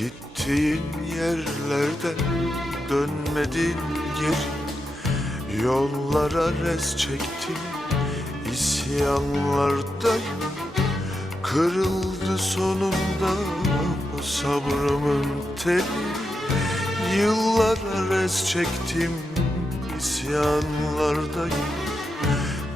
Gittiğin yerlerden dönmedin geri. Yollara res çektim isyanlardayım Kırıldı sonunda sabrımın teli. Yıllara res çektim isyanlardayım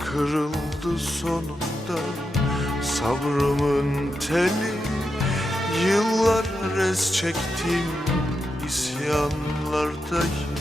Kırıldı sonunda sabrımın teli Res çektim isyanlardayım.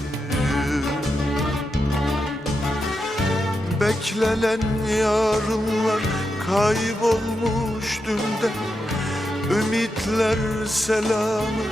Beklenen yarınlar kaybolmuş dünden. Ümitler selamı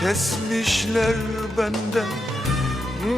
kesmişler benden.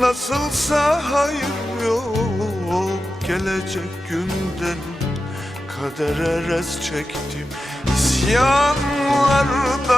Nasılsa hayır yok gelecek günden. Kadere res çektim isyanlardayım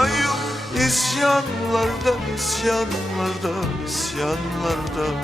İsyanlarda, isyanlarda, isyanlardayım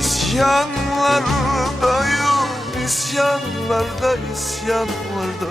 İsyanlardayım, isyanlarda, isyanlarda,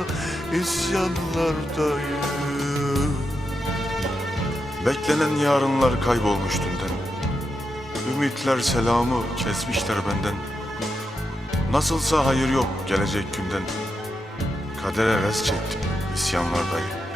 isyanlardayım. Beklenen yarınlar kaybolmuş dünden Ümitler selamı kesmişler benden. Nasılsa hayır yok gelecek günden. Kadere res çektim isyanlardayım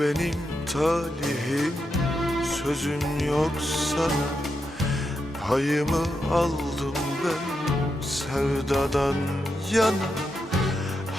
benim talihim. Sözün yok sana. Payımı aldım ben Sevdadan yana.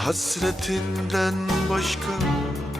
Hasretinden başka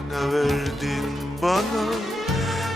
Ne verdin bana?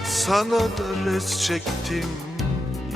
Sana da res çektim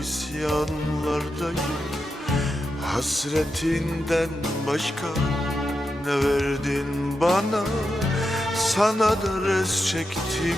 isyanlardayım. Hasretinden başka ne verdin bana Sana da res çektim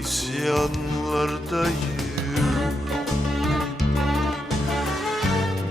isyanlardayım.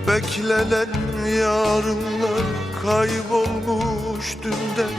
Beklenen yarınlar kaybolmuş dünden.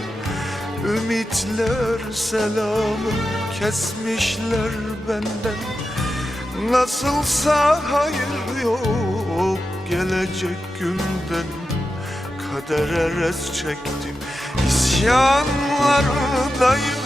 Ümitler selamı kesmişler benden. Nasılsa hayır yok gelecek günden. Kadere res çektim isyanlardayım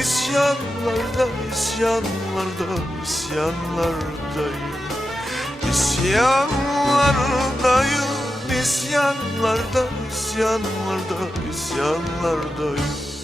İsyanlarda, isyanlarda, isyanlardayım. İsyanlardayım, isyanlarda, isyanlarda, isyanlardayım